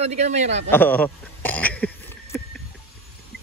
Para di ka na mahirapan. Oo.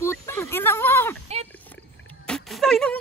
Putang ina mo! Sabi na mo!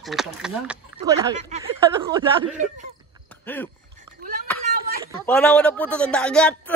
Putang ina. Kulang. Ano kulang? Para ako napunta sa dagat.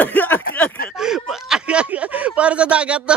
Para sa dagat to.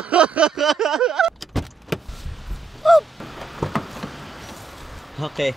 okay.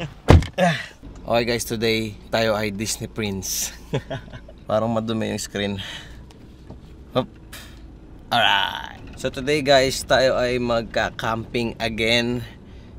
Okay guys, today tayo ay Disney Prince. Parang madumi yung screen. Hop. Alright. So today guys, tayo ay magka-camping again.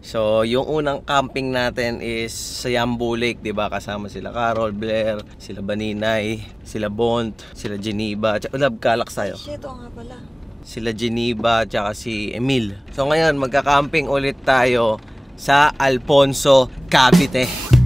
So, yung unang camping natin is sa Yambo Lake, 'di ba? Kasama sila Carol, Blair, sila Baninay, sila Bont, sila Geneva, Love Kalax tayo. Shit, oo nga pala. Sila Geneva, tsaka si Emil. So ngayon, magka-camping ulit tayo sa Alfonso, Cavite.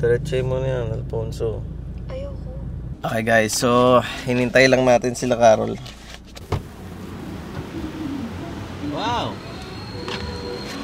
Diretso mo na yan, Alfonso. Ayoko. Okay guys, so hinintay lang natin sila Carol. Wow!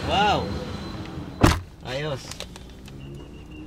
Wow! Ayos.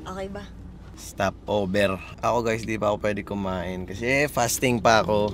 Okay ba? Stop over. Ako guys, di pa ako pwede kumain kasi fasting pa ako.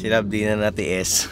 Sila di na natiis.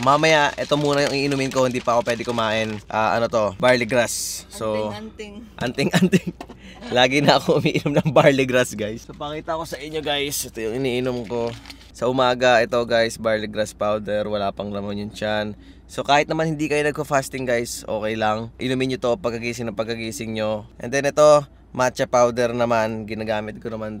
Mamaya, ito muna yung iinumin ko, hindi pa ako pwede kumain. Ah, ano to? Barley grass. So, Anting-anting. Anting-anting. Lagi na ako umiinom ng barley grass, guys. So, pakita ko sa inyo, guys. Ito yung iniinom ko. Sa umaga, ito, guys, barley grass powder. Wala pang laman yung tiyan. So, kahit naman hindi kayo nagko-fasting, guys, okay lang. Inumin nyo to pagkagising ng pagkagising nyo. And then, ito, matcha powder naman. Ginagamit ko naman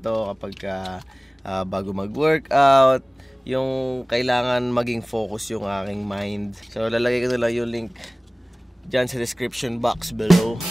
to kapag ka, ah, bago mag-workout. Yung kailangan maging focus yung aking mind. So, lalagay ko na lang yung link dyan sa description box below.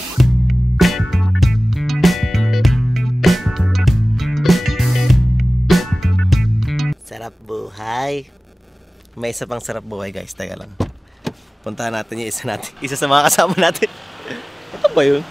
Sarap buhay. May isa pang sarap buhay guys. Teka lang. Puntahan natin yung isa natin. Isa sa mga kasama natin. Ito ba yun?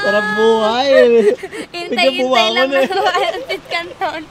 Sarap buhay. Hintay-hintay lang bumangon eh. ako. Outfit canton.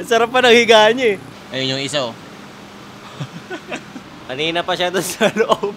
Ang sarap pa ng higa niya eh. Ayun yung isa oh. Kanina pa siya doon sa loob.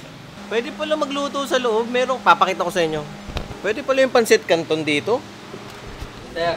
Pwede pala magluto sa loob. Merong, papakita ko sa inyo. Pwede pala yung pansit canton dito. Sir.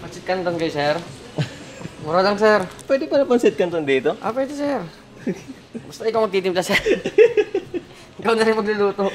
Pansit canton kayo, sir. Mura lang, sir. Pwede pala pansit canton dito. Ah, pwede, sir. Basta ikaw magtitimpla, sir. ikaw na rin magluluto.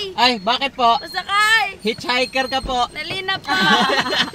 Pasakay! Ay, bakit po? Pasakay! Hitchhiker ka po. Nalina pa!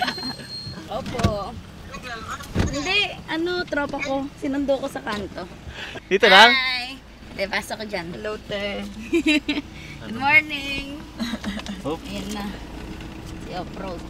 Opo. Hindi, ano, tropa ko. Sinundo ko sa kanto. Dito lang? Hi! Hindi, pasok ko dyan. Hello, te. Good morning. Oop. Ayan na. Si off-road.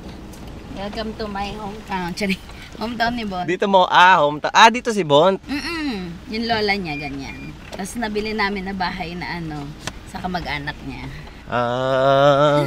Welcome to my hometown. Sorry. Hometown ni Bon. Dito mo, ah, hometown. Ah, dito si Bont. Mm-mm. Yung lola niya, ganyan. Tapos nabili namin na bahay na ano, sa kamag-anak niya. Ah.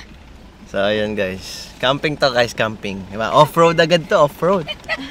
so, ayan guys. Camping to guys, camping. Diba? Off-road agad to, off-road.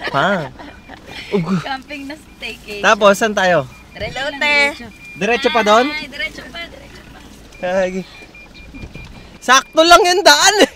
Pa. Ug. Camping na staycation. Tapos, saan tayo? Lang, diretso. Diretso pa doon? Ay, diretso pa, diretso pa. Ay. Sakto lang yung daan eh.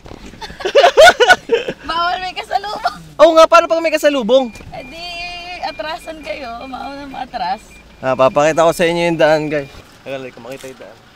Bawal may kasalubong. Oo nga, paano pag may kasalubong? Eh di, atrasan kayo. Mauna maatras. Ah, papakita ko sa inyo yung daan, guys. Tagal, ko makita yung daan.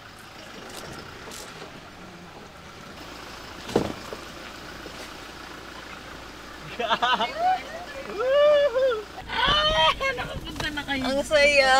Ah, nakapunta na kayo. Ang saya!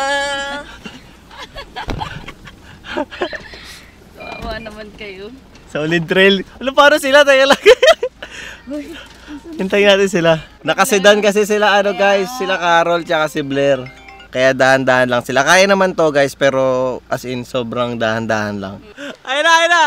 Kawawa naman kayo. Solid trail. Ano para sila? Tayo lang. Hintayin natin sila. Nakasedan kasi sila ano guys, sila Carol tsaka si Blair. Kaya dahan-dahan lang sila. Kaya naman to guys, pero as in sobrang dahan-dahan lang. Ayun na, ayun na!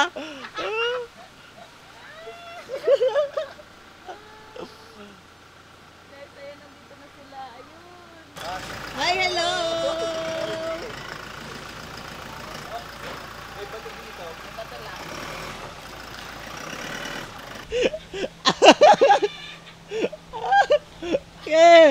eh.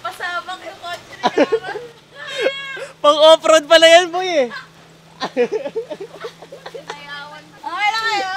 Pasabak yung kotse ni Karen. Pang off-road pala yan, boy eh. okay lang kayo?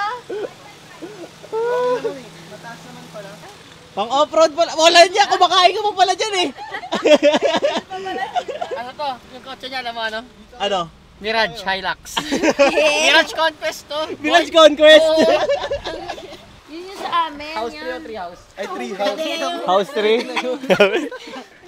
Mataas naman pala. Pang off-road pala. Wala niya, kumakain ka pa pala dyan eh. ano to? Yung kotse niya, alam mo ano? Ano? Mirage Hilux. Mirage Conquest to. Mirage Conquest. Oo. Amin. House 3 yan. o 3 house? Ay, tree house. House 3.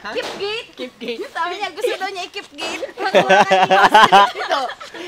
Keep gate. Keep gate. Sabi niya, gusto daw niya i-keep gate. Ito,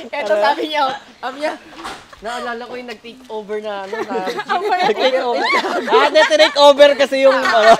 ito sabi niya, sabi niya, naalala ko yung nag-take over na ano na Take over. ah, de, take over kasi yung ano.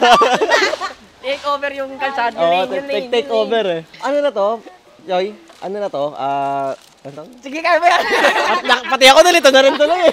take over yung kalsada yun, yun, take, take over eh. Ano na to? Joy? Ano na to? Ah, ano? Sige, kaya mo yan. At, na- pati ako nalito na rin tuloy.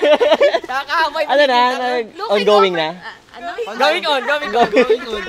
Nakakahamay. ano na? nag- ongoing na? Ano? Going on, going on.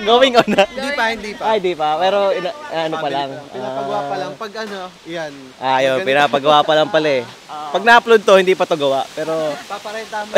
Going on na? Hindi pa, hindi pa. Ay, di pa. Pero ina, ano pa lang. Pinapagawa pa lang. Pag ano, yan. Ah, yun, pinapagawa pa lang pala eh. Pag na-upload to, hindi pa to gawa. Pero, Paparenta mo.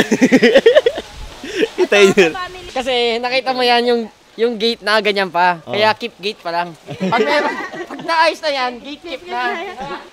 kita yun. Kasi nakita mo yan yung yung gate na ganyan pa. Kaya keep gate pa lang. Pag meron, naayos na yan, gate keep na.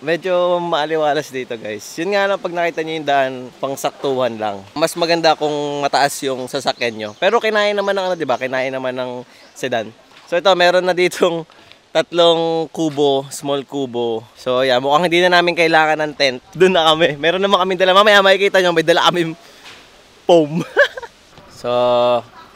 Medyo maaliwalas dito guys. Yun nga lang pag nakita nyo yung daan, pang saktuhan lang. Mas maganda kung mataas yung sasakyan nyo. Pero kinain naman ng ano, di ba? Kinain naman ng sedan. So ito, meron na ditong tatlong kubo, small kubo. So yeah, mukhang hindi na namin kailangan ng tent. Doon na kami. Meron naman kami dala. Mamaya makikita nyo, may dala kami foam. so,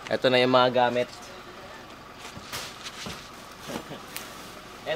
ito na yung mga gamit.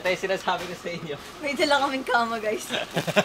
Ito yung sinasabi ko sa inyo. May dala kaming kama, guys.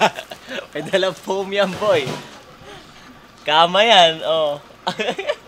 May dalang foam yan, boy. Kama yan, oh.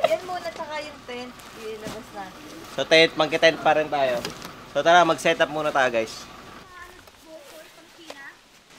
Yan muna, tsaka yung tent. Ilabas natin. so, tent, magka-tent pa rin tayo. So, tara, mag-set up muna tayo, guys.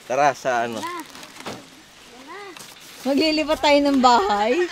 Tara, sa ano. Maglilipat tayo ng bahay.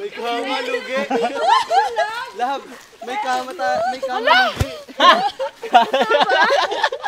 May kama, lugi. Lahab. May kama, ta may kama, lugi.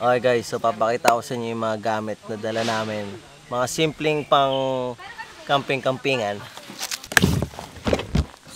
Okay guys, so papakita ko sa inyo yung mga gamit na dala namin. Mga simpleng pang camping-campingan.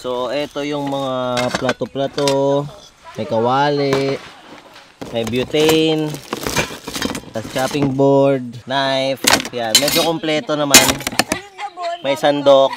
So, ito yung mga plato-plato, may kawali, may butane, tas chopping board, knife, yan. Medyo kompleto naman. May sandok,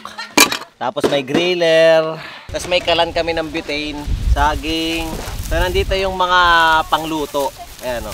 tapos may griller, tapos may kalan kami ng butane, saging. So, nandito yung mga pangluto. Ayan o.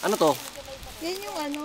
Ano to? Yan yung ano,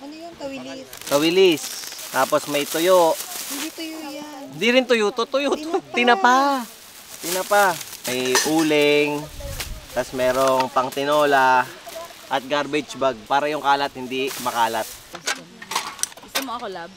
ano yung tawilis. Kawilis. Tapos may tuyo. Hindi tuyo yan. Hindi rin tuyo to. Tuyo to. Tinapa. Tinapa. May uling. Tapos merong pang tinola. At garbage bag. Para yung kalat hindi makalat. Gusto mo ako, lab?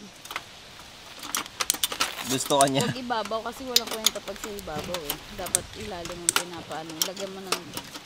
Gusto ka niya. Huwag ibabaw kasi walang kwenta pag sa ibabaw eh. Dapat ilalim yung pinapaano. Lagyan mo ng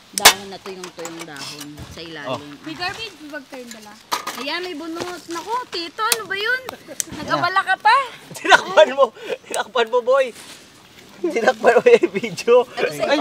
dahon na to yung tuyong dahon sa ilalim. May garbage bag kayong dala. Ayan, may bunot. Naku, tito, ano ba yun? Nag-abala ka pa. Tinakpan mo. Tinakpan mo, boy. Tinakpan mo yung video. Ay.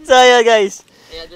so, ayan guys.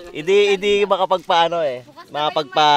Hindi, hindi makapagpaano eh. Makapagpa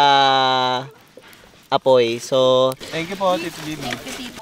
apoy. So, Thank you po, Tito Bibi.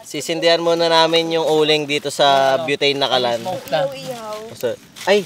sisindihan muna namin yung uling dito sa butane na kalan. So, ay,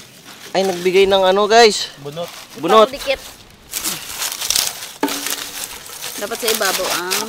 ay nagbigay ng ano guys. Bunot. Bunot. Dikit. Dapat sa ibabaw ang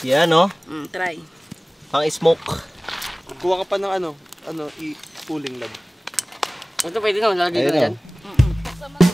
Yan no. mm, try. Pang smoke. Kuha ka pa ng ano, ano, i-cooling lab. Ito pwede na, lalagay Ayun dyan. oh.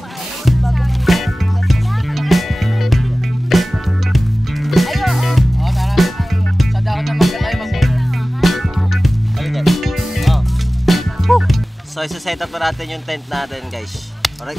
So, isa-set up na natin yung tent natin, guys. Alright.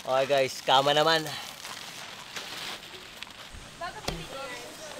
Okay, guys. Kama naman.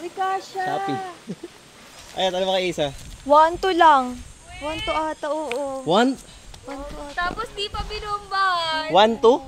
Uy, kasha. Shopee. Ayan, ano mga isa? One to lang. One to ata, oo. One? One to ata. Tapos di pa binumbay. One, two?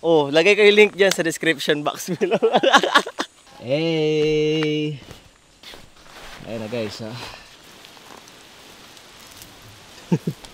Oh, lagay ko yung link dyan sa description box below. hey! Ayan na guys, ha.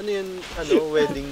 Ano yun, ano, wedding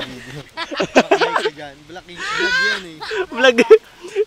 video. Ka dyan. Black, black yan eh. Vlog.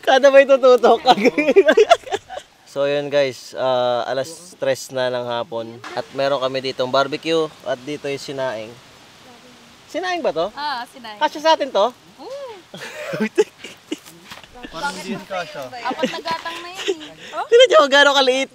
Kada may tututok. so yun guys, ah, alas 3 na ng hapon. At meron kami ditong barbecue at dito yung sinaing. Sinaing ba to? Ah, sinay. Kasya sa atin to? Parang hindi yun kasha. Apat na gatang na yan eh. Tignan nyo, gano'ng kaliit.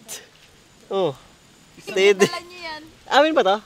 Oh. Steady. Dala niyo yan. Amin ba to?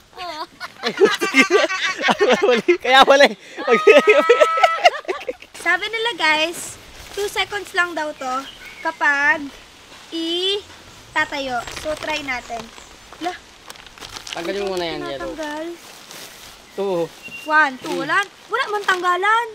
Mali. Kaya pala eh. Sabi nila guys, 2 seconds lang daw to kapag i tatayo. So try natin. Lah, Tanggalin mo muna yan, yellow. tanggal. Two. One, two, wala. Wala man tanggalan.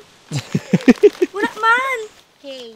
wala man. Okay.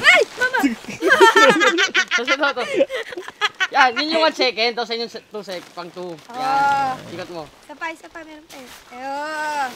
Ay! Mama! Tapos ito, ito. Yan, yun yung one second. Tapos yun yung se- two sec, pang two. Yan. Oh. Ikot mo. Isa pa, isa pa. Meron pa eh. Ayun.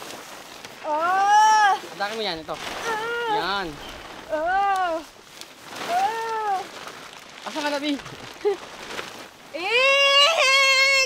Oh! Atake mo yan, ito. Yan. Oh! Oh! Asa ka nabi? Eh!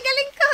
Galing ka!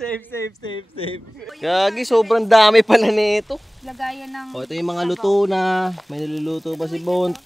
Safe, safe, safe, safe. Gagi, sobrang dami pala nito. Lagayan ng... O, ito yung mga luto na. May niluluto pa si Bont.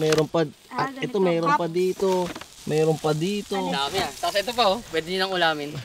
Mayroon pa, Ah, at ito mayroon pa dito. Mayroon pa dito. Ang dami yan. Tapos ito pa, oh. Pwede nyo nang ulamin.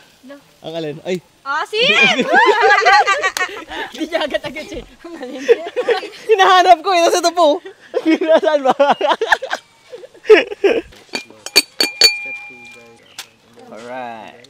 Ang alin? Ay, Asin! Hindi niya agad-agad siya. hinahanap ko. Ito sa ito po. Nasaan ba? Alright.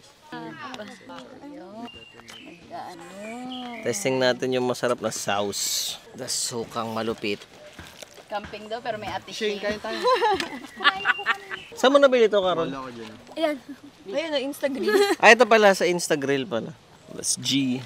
Testing natin yung masarap na sauce. The sukang malupit. Camping daw pero may ate Shane, kain tayo. Saan mo nabili ito, Carol? Wala ko dyan. Ayan. Ayun, na Instagram. Ah, ito pala sa Instagrill pala. That's G.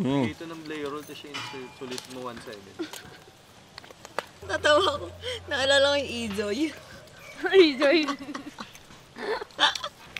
Mm. Dito ng Blair Roll, tapos yung sulit mo one-sided. Natawa ko. Naalala ko yung Izoy.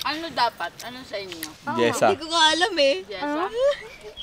Ano dapat? Ano sa inyo? Jessa. Hindi ko nga alam eh. Jessa?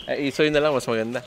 Ay, isoy na lang, mas maganda.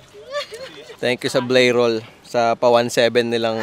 Thank you sa Blayrol sa pa 17 nilang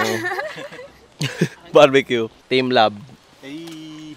barbecue. Team Lab. Ay,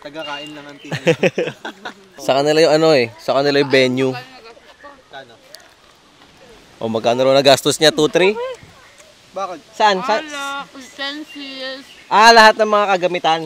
taga-kain lang ang team. Sa kanila yung ano eh, sa kanila yung venue. Kano? O magkano raw nagastos niya? 2-3? Bakit? Saan? Sa, Wala, utensils. Ah, lahat ng mga kagamitan.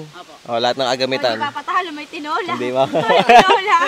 O, lahat ng kagamitan. Papatalo, may tinola. Hindi ba? Tinola.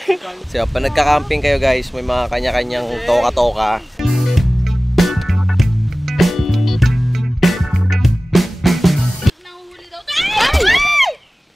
so, pag nagka-camping kayo guys, may mga kanya-kanyang toka-toka.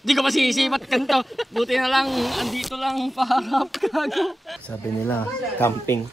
Hindi ko masisipat ganito. Buti na lang, andito lang paharap. Gago. Sabi nila, camping.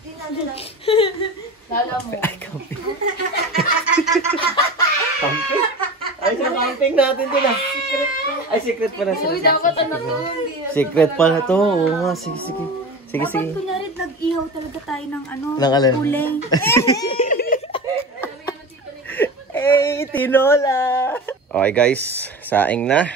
camping? Ay, sa camping natin din ah. Ay, secret pala. Uy, dapat ano to. Secret pala to. Oo nga, sige, sige. Sige, sige. Dapat kunyari nag-ihaw talaga tayo ng ano, Ng alin? uling. Hey, tinola! Okay guys, saing na.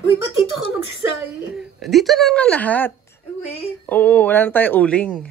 Uy, ba't dito ka magsasayi? Dito na nga lahat. Uy, Oo, wala na tayo uling.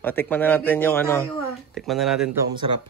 O, tikman na natin yung tayo ano. ah. Tikman na natin to, kung masarap.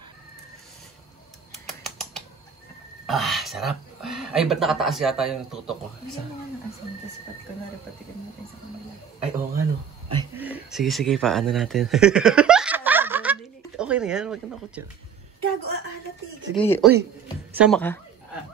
Ah, sarap. Ay, ba't nakataas yata yung tutok ko? Sa... Ay, oo nga no. Ay, sige, sige, paano natin? okay na yan, wag na ako dyan. Gago, aalat eh. Sige, uy, sama ka.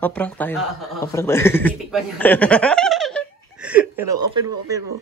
Paprank tayo. Paprank tayo. Titikpan niya. Hello, open mo, open mo.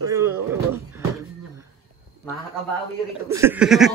Open mo, open mo. Makakabawi rito.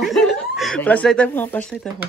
Flashlight tayo mo, flashlight tayo mo.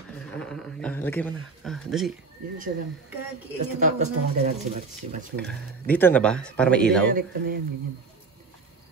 Ah, lagay mo na. Ah, dali. Gagi, yan Tapos tumagalan si Bats, si Bats mo. Dito na ba? Para may ilaw? Rekta na yan, ganyan.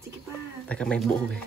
Sige pa. Taka may buo eh.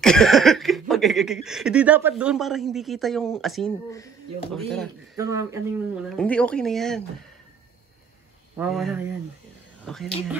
Okay, okay, okay. Hindi dapat doon para hindi kita yung asin. Yung Oh, tara. ano yung wala? Hindi, okay na yan. Mawawala yan. Okay na yan.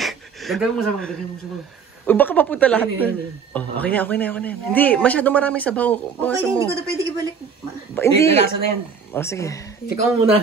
Dagdag mo sa mga, dagdag mo sa mga. Uy, baka mapunta lahat na. ayun, ayun. Oh, okay na, okay na, okay na. yan. Hindi, masyado marami sabaw. Okay, Bawasan mo. hindi ko na pwede ibalik. Ma- Ba- hindi. Nasa na yan. Oh, sige. Sikaw muna.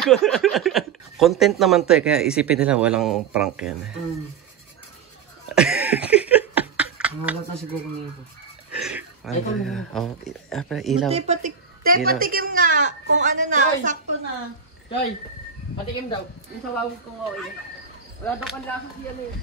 Content naman to eh, kaya isipin nila walang prank yan. Wala ka siguro ngayon. Ito mo. Oh, i- ah, pala, ilaw. Te, patik, te, Ilaw. patikim nga. Kung ano na, sakto na. Joy, patikim daw. Yung sa wawag ko okay. Wala daw panlasa siya ano eh.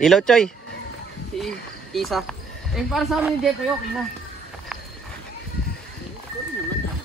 Ilaw, Choy. Si Isa. Eh, para sa amin hindi ito, okay na.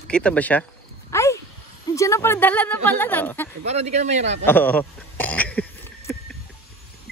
Kita ba siya? Ay! Diyan na pala, dala na pala. Eh, para hindi ka na mahirapan. Oo.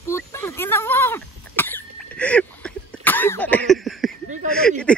Putang Ina mo!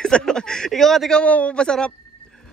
Sarap. Ikaw nga, ikaw mo masarap.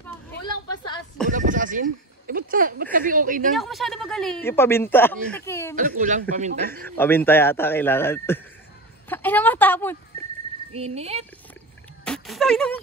Kulang pa sa asin. Kulang pa sa asin? Eh, ba't, sa- ba't sabi okay Hindi na? ako masyado magaling. Yung paminta. Tikim. Ano kulang? Paminta? Paminta yata kailangan. Ay naman tapon. Init. Sabi naman.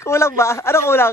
kulang ba? Ano kulang?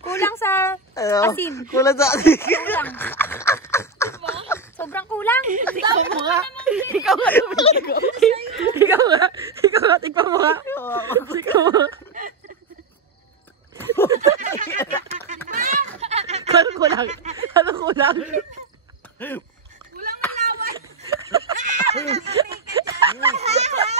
Kulang sa Ano? Asin. Kulang sa asin. kulang. Sobrang kulang. Ikaw mo nga. Ikaw nga. Ikaw nga. Ikaw nga. Tigpa mo nga. Ikaw mo. Ano kulang? Ano kulang?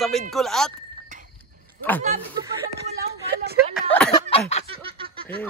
Sabihin ko lahat.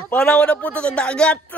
Paano ako napunta sa dagat?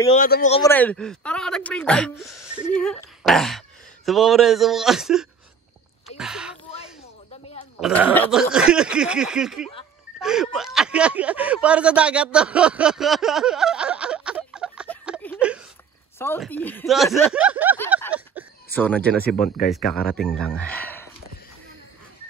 Ikaw nga sumuka mo rin. Parang ako nag-free dive. Sumuka mo rin, sumuka. Ayusin mo buhay mo. Damihan mo. Para sa dagat to. Salty. so, nandiyan na si Bont guys, kakarating lang.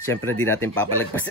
Siyempre, di natin papalagpas.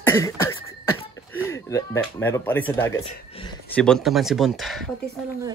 Mer- meron pa rin sa dagat. Si Bont naman, si Bont. Patis na lang nga.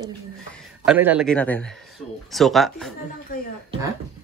Ano ilalagay natin? Suka. Patis na lang kaya. Patis.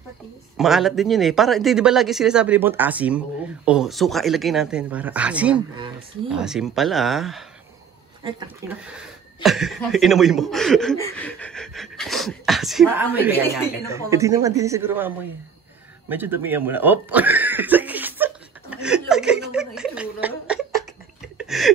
Maalat din yun eh. Para, hindi, di ba lagi sinasabi ni Bont, asim? Oh, suka ilagay natin. Para, asim. Asim pala. Ay, takina. Inamoy mo. asim. Maamoy kaya yan. Hindi naman, hindi siguro maamoy. Medyo dumiyan mo na. Op! Lagi naman ang itsura.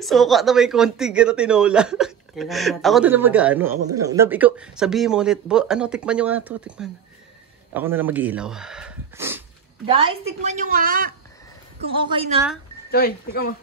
Suka na may konting gano'n tinola. Ako na lang mag-ano, ako na lang. Lab, ikaw, sabihin mo ulit, bo, ano, tikman nyo nga to, tikman. Ako na lang mag-iilaw. Guys, tikman nyo nga. Kung okay na. Choy, tika mo.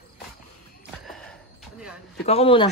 Tika ko muna.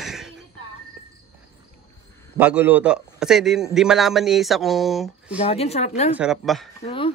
Bago luto. Kasi di, di malaman ni Isa kung Gagin, sarap na. sarap ba. Oo.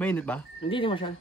Mainit ba? Hindi, di masyado.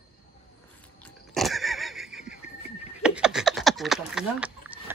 Putang ina.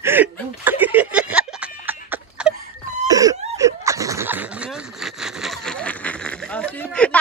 Asim!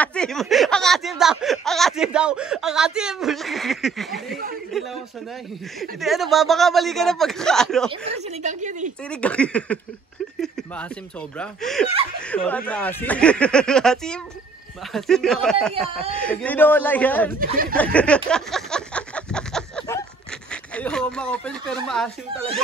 Asim! Ang asim daw! Ang asim daw! Ang asim! Hindi lang ako sanay. Hindi, ano ba? Baka mali ka ng pagkakaano. Siyempre, sinigang yun eh. Sinig ko Maasim sobra. Sorry, maasim. Asim! Maasim na. Tinola yan! Ayoko makopel pero maasim talaga.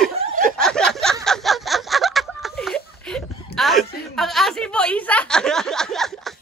Ang asim mo, isa!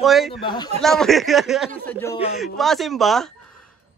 Uy! Alam mo Ano sa jowa mo? Maasim ba?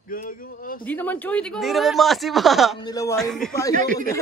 Gago, maasim. Hindi naman, Choy. Tika mo Hindi naman maasim ba? Nilawain mo pa. Ayoko na.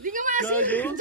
Hindi ka maasim. Yun.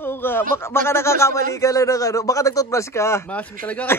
Oo nga. Baka, baka nakakamali ka lang ng ano. Baka nagtoothbrush ka. Maasim talaga.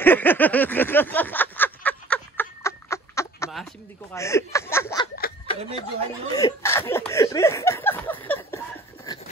maasim di ko kaya. Eh, medyo ano.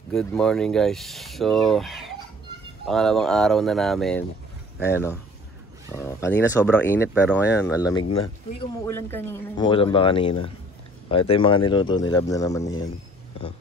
Good morning guys. So, pangalawang araw na namin. Ayan o. Oh, kanina sobrang init pero ngayon ang lamig na. Uy, umuulan kanina. Umuulan ba kanina? Oh, ito yung mga niluto. Nilab na naman yan. Oh.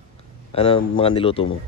Ano mga niluto mo?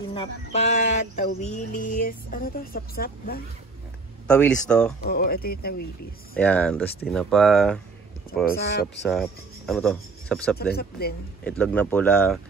Tinapad, tawilis. Ano to? Sapsap ba? Tawilis to. Oo, ito yung tawilis. Ayan. Tapos tinapa. Tapos Sapsap. sapsap. Ano to? Sapsap din. Sapsap din. Itlog na pula.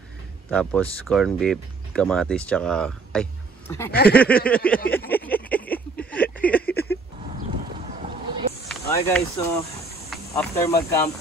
Tapos corn beef, kamatis, tsaka... Ay! okay guys, so after mag-camp,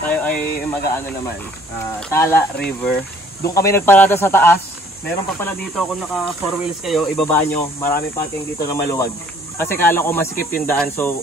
tayo ay mag-ano naman, ah, Tala River. Doon kami nagparada sa taas. Meron pa pala dito kung naka four wheels kayo, ibaba nyo. Marami parking dito na maluwag. Kasi kala ko masikip yung daan, so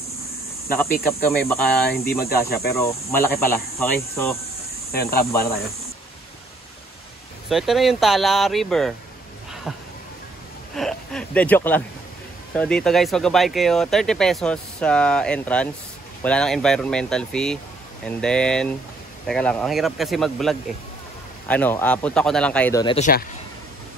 naka-pick up kami, baka hindi magkasya, pero malaki pala. Okay, so ayun, tara, baba na tayo. So ito na yung Tala River. De joke lang. So dito guys, magbabayad kayo 30 pesos sa entrance. Wala nang environmental fee. And then, teka lang, ang hirap kasi mag-vlog eh. Ano, ah, punta ko na lang kayo doon. Ito siya.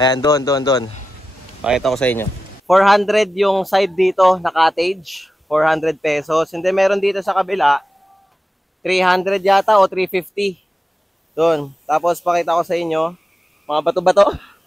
Ayan, doon, doon, doon. Pakita ko sa inyo. 400 yung side dito na cottage. 400 pesos. And then meron dito sa kabila, 300 yata o 350. Doon. Tapos pakita ko sa inyo, mga bato-bato.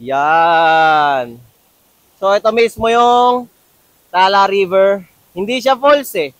Yan. So, ito mismo yung Tala River. Hindi siya falls eh.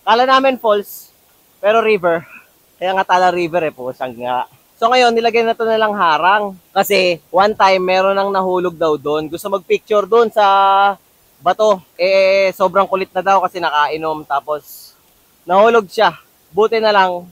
Kala namin falls, pero river. Kaya nga Tala River eh, po siyang nga. So ngayon, nilagay na to na lang harang. Kasi one time, meron nang nahulog daw doon. Gusto magpicture doon sa bato. Eh, sobrang kulit na daw kasi nakainom. Tapos, nahulog siya. Buti na lang,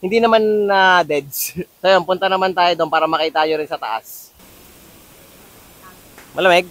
hindi naman na deads. so yun, punta naman tayo doon para makita tayo rin sa taas. Malamig?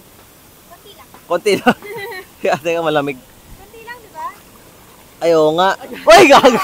Konti lang. Konti lang. Kaya teka, malamig. Konti lang, di ba? Ayaw nga. Uy, gag!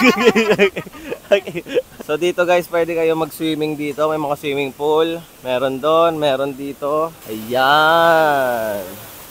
okay. So dito guys, pwede kayo mag-swimming dito. May mga swimming pool. Meron doon, meron dito. Ayan.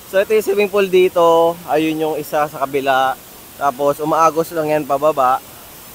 So ito yung swimming pool dito. Ayun yung isa sa kabila. Tapos umaagos lang yan pababa.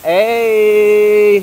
Eh!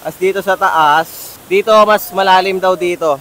As dito sa taas, dito mas malalim daw dito.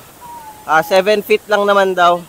Ah, 7 feet lang naman daw.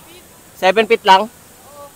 7 feet lang?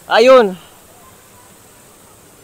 Ayun.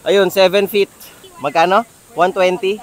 Ayun, 7 feet. Magkano? 120? 120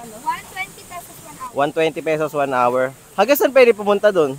pesos 1 hour. 120 pesos 1 hour. Hanggang saan pwede pumunta doon?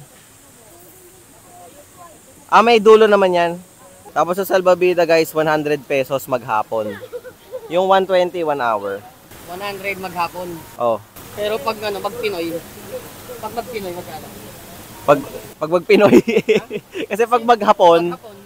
Ah, may dulo naman yan. Tapos sa Salbabida guys, 100 pesos maghapon. Yung 120, 1 hour. 100 maghapon. Oh. Pero pag ano, pag Pinoy, pag mag Pinoy, magkano? Pag, pag mag Pinoy. Kasi pag maghapon, Hapon.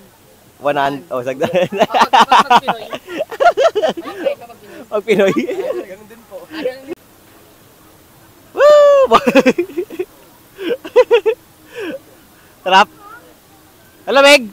100. Oh, sagda. Pag, pag Pinoy. Pag Pinoy. Ganun din. Woo! Sarap. Malamig.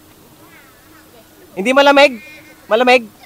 Hindi malamig. Malamig.